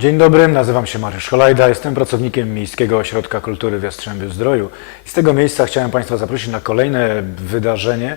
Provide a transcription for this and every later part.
Dzień dobry, nazywam się Mariusz Holajda, jestem pracownikiem Miejskiego Ośrodka Kultury w Jastrzębiu Zdroju. Z tego miejsca chciałem Państwa zaprosić na kolejne wydarzenie,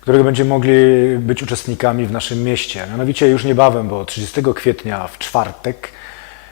którego będziemy mogli być uczestnikami w naszym mieście. Mianowicie już niebawem, bo 30 kwietnia w czwartek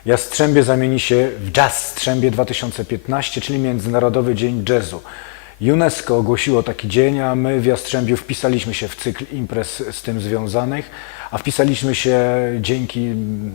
Jastrzębie zamieni się w Jazzstrzębie 2015, czyli Międzynarodowy Dzień Jazzu. UNESCO ogłosiło taki dzień, a my w Jastrzębiu wpisaliśmy się w cykl imprez z tym związanych, a wpisaliśmy się dzięki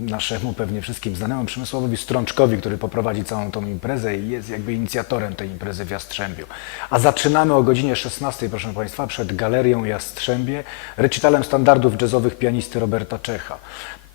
naszemu pewnie wszystkim znanemu Przemysławowi Strączkowi, który poprowadzi całą tą imprezę i jest jakby inicjatorem tej imprezy w Jastrzębiu. A zaczynamy o godzinie 16, proszę Państwa, przed Galerią Jastrzębie, recitalem standardów jazzowych pianisty Roberta Czecha.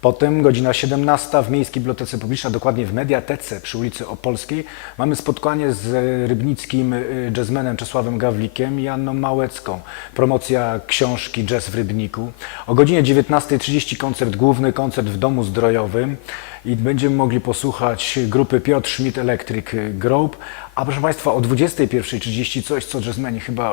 Potem godzina 17 w Miejskiej Bibliotece Publicznej, dokładnie w Mediatece przy ulicy Opolskiej, mamy spotkanie z rybnickim y, jazzmenem Czesławem Gawlikiem i Anną Małecką. Promocja książki Jazz w Rybniku. O godzinie 19.30 koncert główny, koncert w Domu Zdrojowym i będziemy mogli posłuchać grupy Piotr Schmidt Electric Group, a proszę Państwa o 21.30 coś, co jazzmeni chyba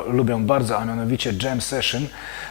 lubią bardzo, a mianowicie jam session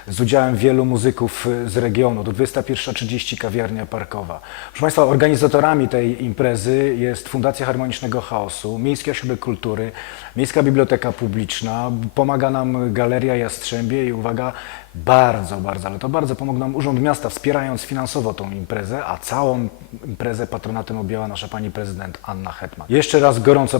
z udziałem wielu muzyków y, z regionu. Do 21.30 kawiarnia parkowa. Proszę Państwa, organizatorami tej imprezy jest Fundacja Harmonicznego Chaosu, Miejski Ośrodek Kultury, Miejska Biblioteka Publiczna, pomaga nam Galeria Jastrzębie i uwaga, bardzo, bardzo, ale to bardzo pomógł nam Urząd Miasta, wspierając finansowo tą imprezę, a całą imprezę patronatem objęła nasza pani prezydent Anna Hetman. Jeszcze raz gorąco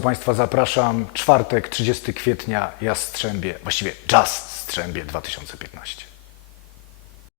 Państwa zapraszam, czwartek, 30 kwietnia, Jastrzębie, właściwie Jazz Strzębie 2015.